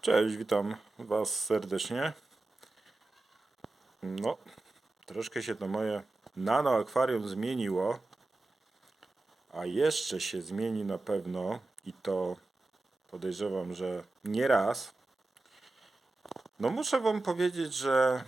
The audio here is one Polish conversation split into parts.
Cześć, witam Was serdecznie. No, troszkę się to moje nano akwarium zmieniło, a jeszcze się zmieni na pewno i to podejrzewam, że nie raz. No, muszę Wam powiedzieć, że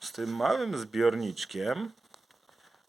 z tym małym zbiorniczkiem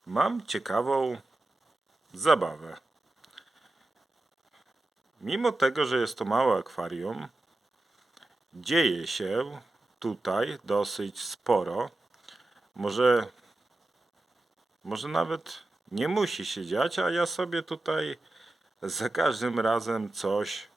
mam ciekawą zabawę. Mimo tego, że jest to małe akwarium, dzieje się tutaj dosyć sporo. Może, może nawet nie musi się dziać, a ja sobie tutaj za każdym razem coś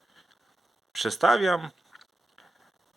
przestawiam.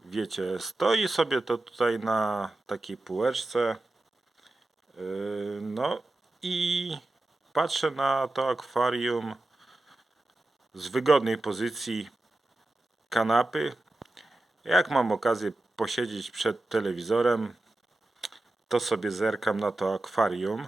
Wiecie, stoi sobie to tutaj na takiej półeczce. Yy, No i patrzę na to akwarium z wygodnej pozycji kanapy. Jak mam okazję posiedzieć przed telewizorem, to sobie zerkam na to akwarium.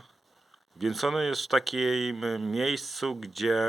Więc ono jest w takim miejscu, gdzie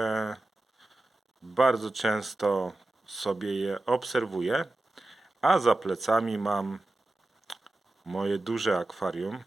bardzo często sobie je obserwuję, a za plecami mam moje duże akwarium.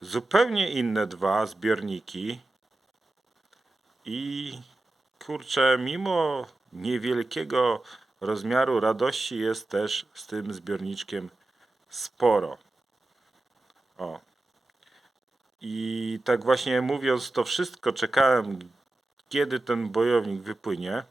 Zupełnie inne dwa zbiorniki. I kurczę, mimo niewielkiego rozmiaru radości jest też z tym zbiorniczkiem sporo. O. I tak właśnie mówiąc to wszystko, czekałem kiedy ten bojownik wypłynie.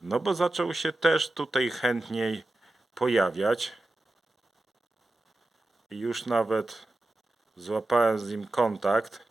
No bo zaczął się też tutaj chętniej pojawiać. I już nawet złapałem z nim kontakt,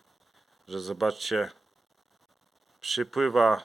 że zobaczcie, przypływa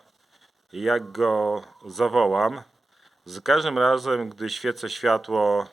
jak go zawołam. Za każdym razem, gdy świecę światło,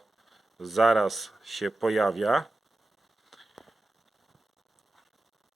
zaraz się pojawia.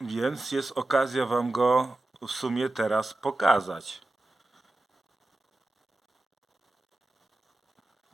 Więc jest okazja Wam go w sumie teraz pokazać.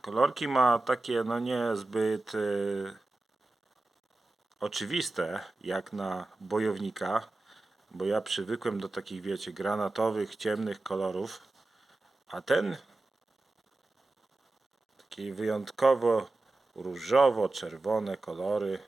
Kolorki ma takie, no niezbyt y, oczywiste, jak na bojownika, bo ja przywykłem do takich, wiecie, granatowych, ciemnych kolorów, a ten takie wyjątkowo różowo-czerwone kolory.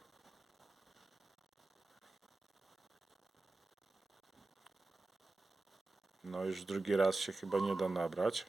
No już drugi raz się chyba nie da nabrać.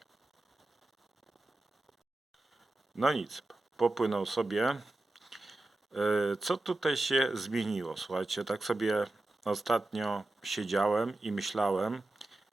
No nic, popłynął sobie. E, Co tutaj się zmieniło? Słuchajcie, tak sobie ostatnio siedziałem i myślałem,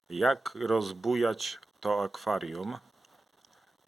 jak rozbujać to akwarium.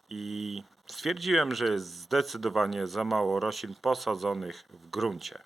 I stwierdziłem, że jest zdecydowanie za mało roślin posadzonych w gruncie.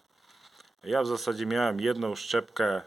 Ja w zasadzie miałem jedną szczepkę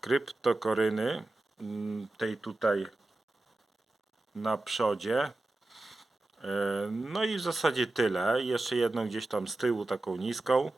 kryptokoryny, mm, tej tutaj na przodzie. E, No i w zasadzie tyle. Jeszcze jedną gdzieś tam z tyłu, taką niską.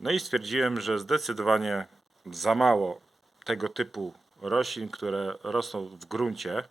No i stwierdziłem, że zdecydowanie za mało tego typu roślin, które rosną w gruncie.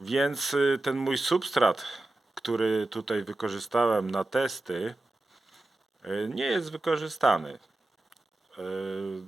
Więc y, ten mój substrat, który tutaj wykorzystałem na testy, y, nie jest wykorzystany. Y,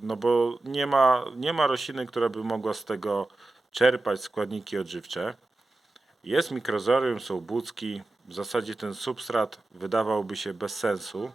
No bo nie ma, nie ma rośliny, która by mogła z tego czerpać składniki odżywcze. Jest mikrozorium, są bucki. W zasadzie ten substrat wydawałby się bez sensu.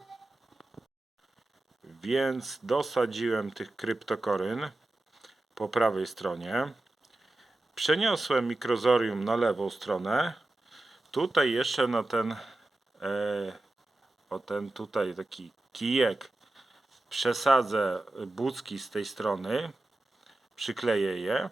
Więc dosadziłem tych kryptokoryn po prawej stronie. Przeniosłem mikrozorium na lewą stronę. Tutaj jeszcze na ten e, o ten tutaj taki kijek przesadzę bucki z tej strony. Przykleję je,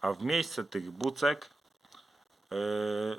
a w miejsce tych bucek e,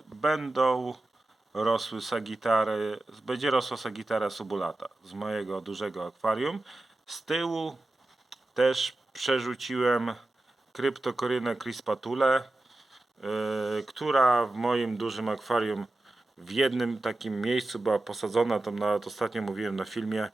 będą rosły sagitary, będzie rosła sagitara subulata z mojego dużego akwarium. Z tyłu też przerzuciłem kryptokorynę crispatulę, yy, która w moim dużym akwarium w jednym takim miejscu była posadzona, tam nawet ostatnio mówiłem na filmie,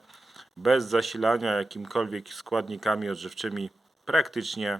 bez zasilania jakimkolwiek składnikami odżywczymi, praktycznie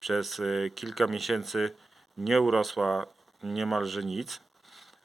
przez yy, kilka miesięcy nie urosła niemalże nic.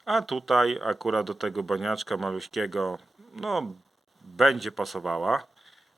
A tutaj akurat do tego baniaczka maluśkiego, no będzie pasowała,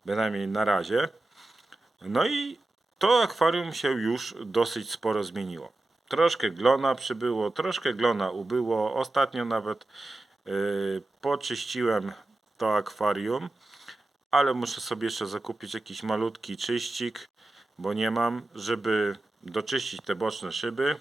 bynajmniej na razie. No i to akwarium się już dosyć sporo zmieniło. troszkę glona przybyło, troszkę glona ubyło. Ostatnio nawet yy, poczyściłem to akwarium, ale muszę sobie jeszcze zakupić jakiś malutki czyścik, bo nie mam, żeby doczyścić te boczne szyby,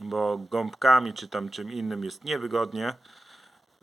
bo gąbkami czy tam czym innym jest niewygodnie.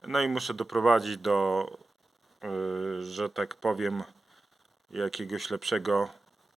No i muszę doprowadzić do, yy, że tak powiem, jakiegoś lepszego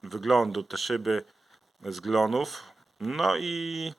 wyglądu te szyby z glonów. No i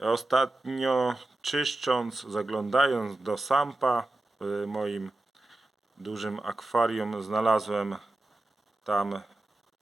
ostatnio czyszcząc, zaglądając do sampa w moim dużym akwarium znalazłem tam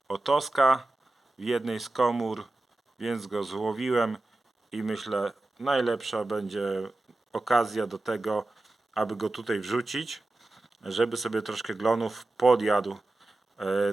otoska w jednej z komór, więc go złowiłem i myślę najlepsza będzie okazja do tego, aby go tutaj wrzucić, żeby sobie troszkę glonów podjadł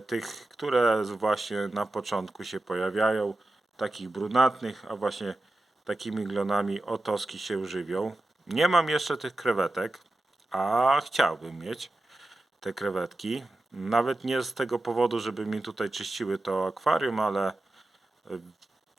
tych, które właśnie na początku się pojawiają, takich brunatnych, a właśnie takimi glonami otoski się żywią. Nie mam jeszcze tych krewetek, a chciałbym mieć te krewetki. Nawet nie z tego powodu, żeby mi tutaj czyściły to akwarium, ale e,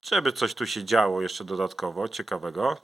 żeby coś tu się działo jeszcze dodatkowo ciekawego.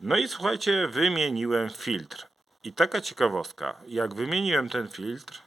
No i słuchajcie, wymieniłem filtr. I taka ciekawostka, jak wymieniłem ten filtr,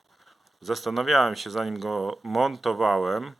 zastanawiałem się zanim go montowałem,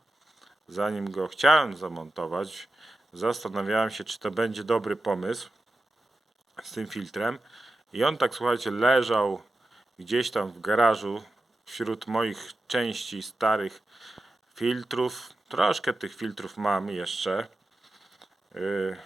zanim go chciałem zamontować, zastanawiałem się, czy to będzie dobry pomysł z tym filtrem. I on tak, słuchajcie, leżał gdzieś tam w garażu wśród moich części starych filtrów. Troszkę tych filtrów mam jeszcze. Yy,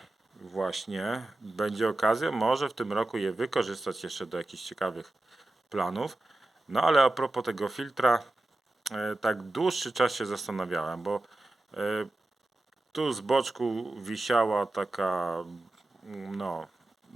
właśnie. Będzie okazja, może w tym roku je wykorzystać jeszcze do jakichś ciekawych planów. No ale a propos tego filtra, e, tak dłuższy czas się zastanawiałem, bo e, tu z boczku wisiała taka, no,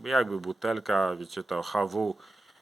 jakby butelka, wiecie, to HW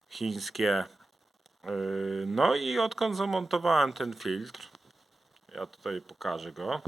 chińskie. Yy, No i odkąd zamontowałem ten filtr, ja tutaj pokażę go.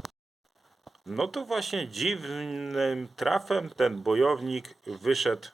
No to właśnie dziwnym trafem ten bojownik wyszedł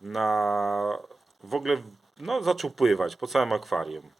na. W ogóle, no, zaczął pływać po całym akwarium.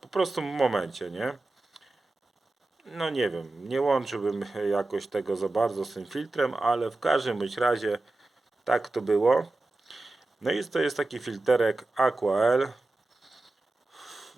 Po prostu w momencie, nie? No nie wiem, nie łączyłbym jakoś tego za bardzo z tym filtrem, ale w każdym bądź razie tak to było. No i to jest taki filterek Aquael.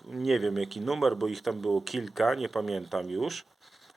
Nie wiem jaki numer, bo ich tam było kilka, nie pamiętam już.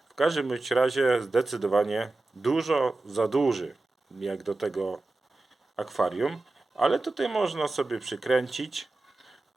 W każdym bądź razie zdecydowanie dużo za duży jak do tego akwarium, ale tutaj można sobie przykręcić,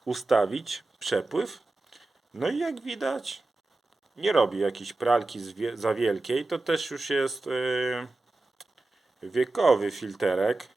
ustawić przepływ. No i jak widać, nie robi jakiejś pralki za wielkiej. To też już jest yy, wiekowy filterek,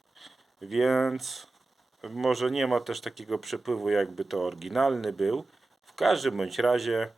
więc może nie ma też takiego przepływu, jakby to oryginalny był. W każdym bądź razie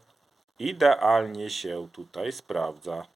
idealnie się tutaj sprawdza.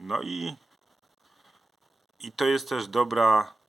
No i, i to jest też dobra y,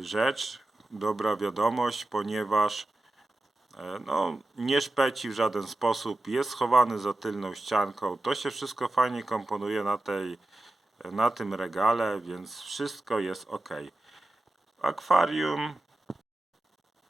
rzecz, dobra wiadomość, ponieważ e, no, nie szpeci w żaden sposób, jest schowany za tylną ścianką. To się wszystko fajnie komponuje na, tej, na tym regale, więc wszystko jest ok. Akwarium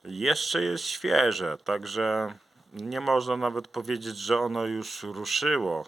jeszcze jest świeże, także nie można nawet powiedzieć, że ono już ruszyło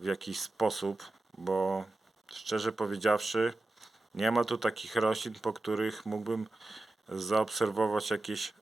w jakiś sposób, bo szczerze powiedziawszy, nie ma tu takich roślin, po których mógłbym zaobserwować jakieś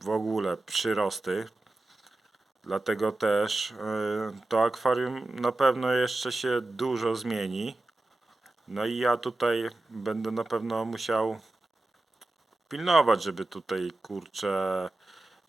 w ogóle przyrosty. Dlatego też y, to akwarium na pewno jeszcze się dużo zmieni. No i ja tutaj będę na pewno musiał pilnować, żeby tutaj kurczę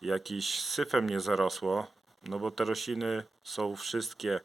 jakiś syfem nie zarosło. No bo te rośliny są wszystkie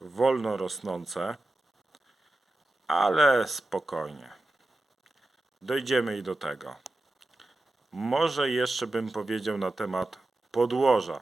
wolno rosnące. Ale spokojnie. Dojdziemy i do tego. Może jeszcze bym powiedział na temat podłoża,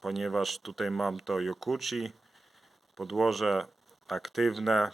ponieważ tutaj mam to Yokuchi, podłoże aktywne.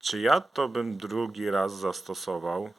Czy ja to bym drugi raz zastosował?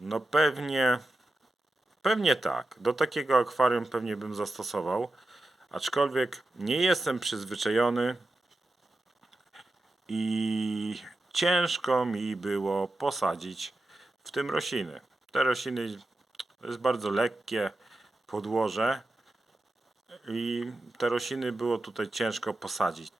No pewnie, pewnie tak. Do takiego akwarium pewnie bym zastosował, aczkolwiek nie jestem przyzwyczajony i ciężko mi było posadzić w tym rośliny. Te rośliny to jest bardzo lekkie podłoże i te rośliny było tutaj ciężko posadzić.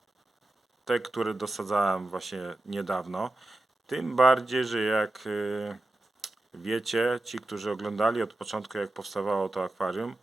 Te, które dosadzałem właśnie niedawno. Tym bardziej, że jak y, wiecie, ci, którzy oglądali od początku, jak powstawało to akwarium,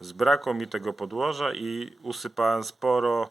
zbrakło mi tego podłoża i usypałem sporo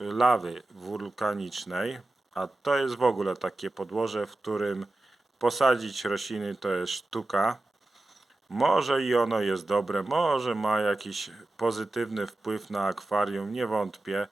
lawy wulkanicznej, a to jest w ogóle takie podłoże, w którym posadzić rośliny to jest sztuka. Może i ono jest dobre, może ma jakiś pozytywny wpływ na akwarium, nie wątpię.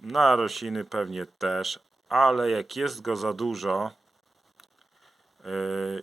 Na rośliny pewnie też, ale jak jest go za dużo yy,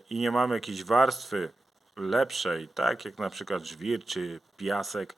i nie mamy jakiejś warstwy lepszej, tak jak na przykład żwir czy piasek,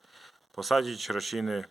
posadzić rośliny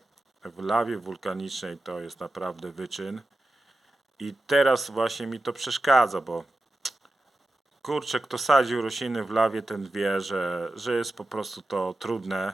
w lawie wulkanicznej to jest naprawdę wyczyn. I teraz właśnie mi to przeszkadza, bo kurczę, kto sadził rośliny w lawie, ten wie, że, że jest po prostu to trudne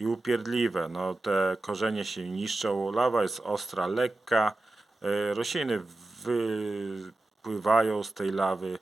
i upierdliwe. No, te korzenie się niszczą, lawa jest ostra, lekka, e, rośliny wypływają z tej lawy.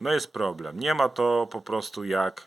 No jest problem. Nie ma to po prostu jak,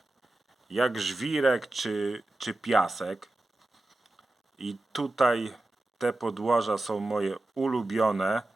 jak żwirek czy, czy piasek. I tutaj te podłoża są moje ulubione.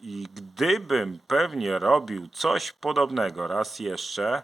I gdybym pewnie robił coś podobnego raz jeszcze,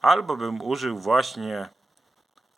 albo bym użył właśnie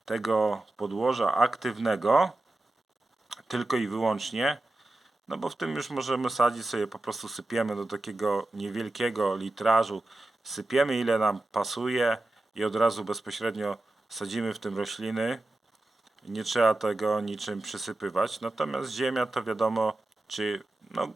tego podłoża aktywnego, tylko i wyłącznie, no bo w tym już możemy sadzić sobie, po prostu sypiemy do takiego niewielkiego litrażu, sypiemy ile nam pasuje i od razu bezpośrednio sadzimy w tym rośliny. Nie trzeba tego niczym przysypywać. Natomiast ziemia to wiadomo, czy no,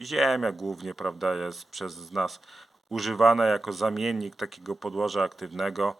ziemia głównie, prawda, jest przez nas używana jako zamiennik takiego podłoża aktywnego,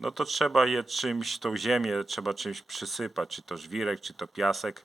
no to trzeba je czymś, tą ziemię trzeba czymś przysypać, czy to żwirek, czy to piasek.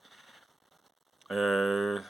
Yy,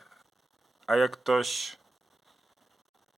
a jak ktoś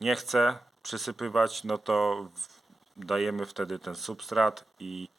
nie chce przysypywać, no to dajemy wtedy ten substrat i,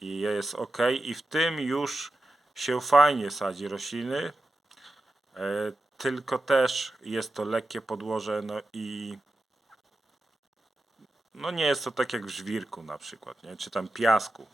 i jest ok. I w tym już się fajnie sadzi rośliny. Tylko też jest to lekkie podłoże, no i no nie jest to tak jak w żwirku na przykład, nie? czy tam piasku.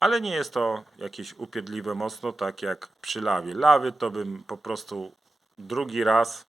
Ale nie jest to jakieś upiedliwe mocno, tak jak przy lawie. Lawy to bym po prostu drugi raz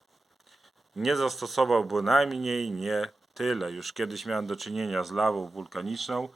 nie zastosował, bo najmniej nie tyle. Już kiedyś miałem do czynienia z lawą wulkaniczną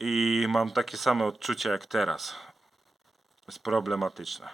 i mam takie same odczucia jak teraz. Jest problematyczne.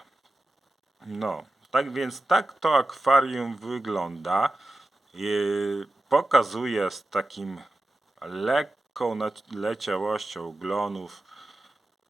No, tak więc tak to akwarium wygląda. Pokazuje z takim lekką leciałością glonów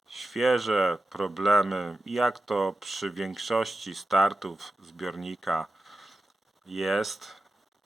świeże problemy, jak to przy większości startów zbiornika jest.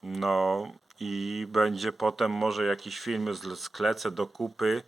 No i będzie potem może jakiś film z- sklecę do kupy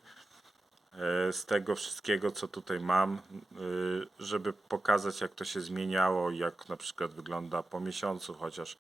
z tego wszystkiego, co tutaj mam, e, żeby pokazać, jak to się zmieniało, jak na przykład wygląda po miesiącu, chociaż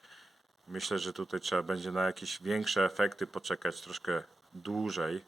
myślę, że tutaj trzeba będzie na jakieś większe efekty poczekać troszkę dłużej.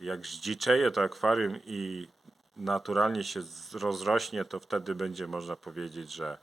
Jak zdziczeje to akwarium i naturalnie się rozrośnie, to wtedy będzie można powiedzieć, że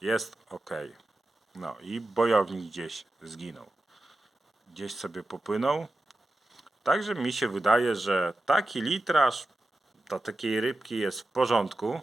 jest ok. No i bojownik gdzieś zginął. Gdzieś sobie popłynął. Także mi się wydaje, że taki litraż dla takiej rybki jest w porządku.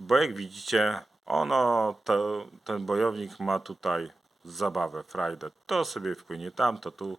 Bo jak widzicie, ono, to, ten bojownik ma tutaj zabawę, frajdę. To sobie wpłynie tam, to tu.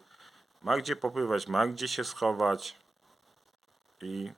Ma gdzie popływać, ma gdzie się schować. I,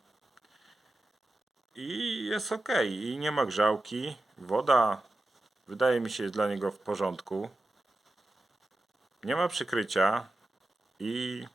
i jest ok. I nie ma grzałki. Woda wydaje mi się jest dla niego w porządku. Nie ma przykrycia. I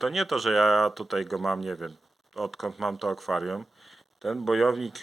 to nie to, że ja tutaj go mam, nie wiem, odkąd mam to akwarium. Ten bojownik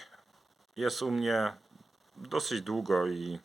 jest u mnie dosyć długo i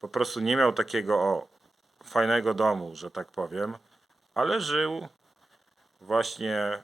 po prostu nie miał takiego o, fajnego domu, że tak powiem, ale żył właśnie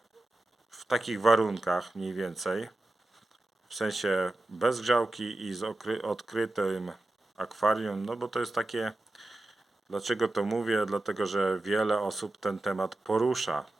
w takich warunkach mniej więcej. W sensie bez grzałki i z odkrytym akwarium, no bo to jest takie. Dlaczego to mówię? Dlatego, że wiele osób ten temat porusza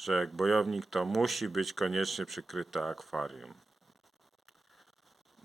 że jak bojownik to musi być koniecznie przykryte akwarium.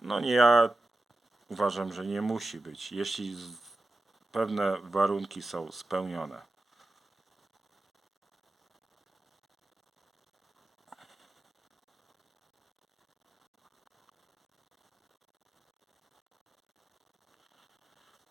No nie, ja uważam, że nie musi być, jeśli pewne warunki są spełnione.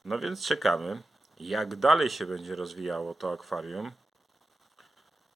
No więc czekamy, jak dalej się będzie rozwijało to akwarium.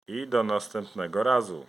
I do następnego razu.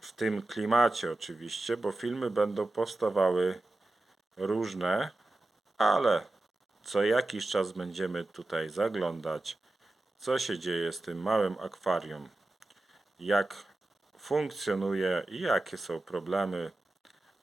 W tym klimacie oczywiście, bo filmy będą powstawały różne, ale co jakiś czas będziemy tutaj zaglądać, co się dzieje z tym małym akwarium, jak funkcjonuje i jakie są problemy,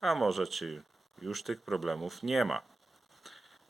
a może czy już tych problemów nie ma.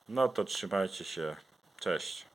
No to trzymajcie się. Cześć.